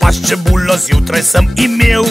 Pa s čebulo zjutraj sem imel.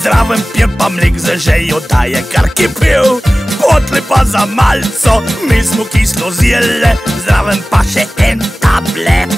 Zdraven pir pa mlek za žejo daje kar kipel Potle pa za malco, mi smo kislo zjele. Zdraven pa še en tablet.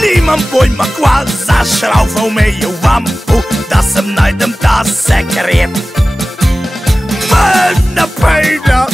Nimam pojma kva za šraufal me je v vampu Da sem najdem ta sekret Mena pejna,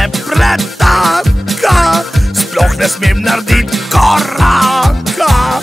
se pretaka Sploh ne smem narediti koraka.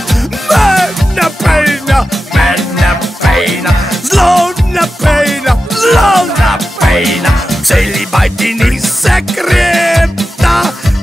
Mena pejna, mena pejna Zelo napejna, zelo napejna Celi bajti ni sekreta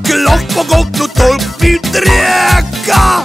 Gloh pogoknu tolk mi dreka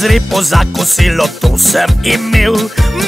Zvirke zrepo za kosilo to sem imel.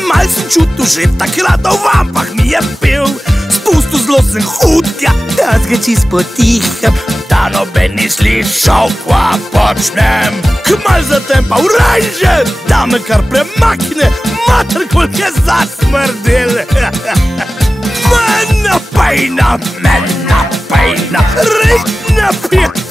Mal sem čutil že takrat, v vampah mi je pil. Spustil zelo sem hudka, da ga čist potihem Da noben ni slišal, kva počnem. Kmal zatem pa urajže, da me kar premakne. Mater, koliko je zasmrdel. Mena pejna, mena pejna Rejna pita,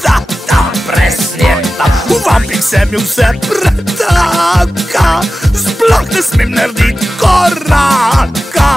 se mi vse pretaka. Sploh ne smem narediti koraka.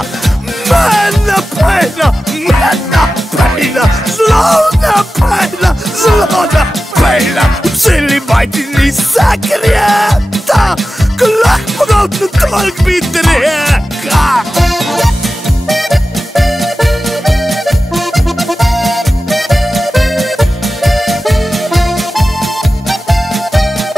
Mena pejna, mena pejna Zelo napejna, zelo napejna V celi bajti ni sekreta. Ko lahko pogotno tolk bi dreka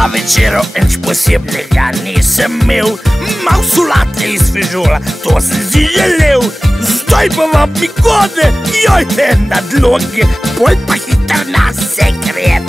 Za večero nič posebnega nisem imel Mal solate iz fižola, to sem si želel Zdaj pa vam mi kode, jojte nadloge Bolj pa hiter na sekret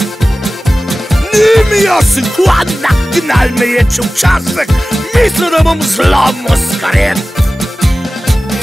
Nimi jaz sem hladna, gnal me je časek Mislim, da bom zlomil skaret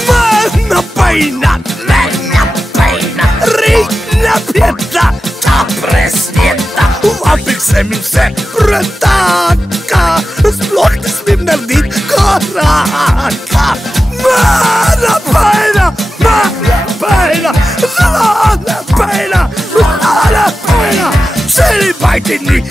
Mena pejna, mena pejna Rejna pjeta, ta presnjeta Vabik se mi vse pretaka. Sploh ne smem narediti koraka. Mena pejna, mena pejna Zelo napejna, zelo napejna Celi bajti ni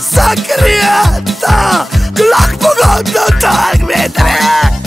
sakrijeta Glah pogodno tak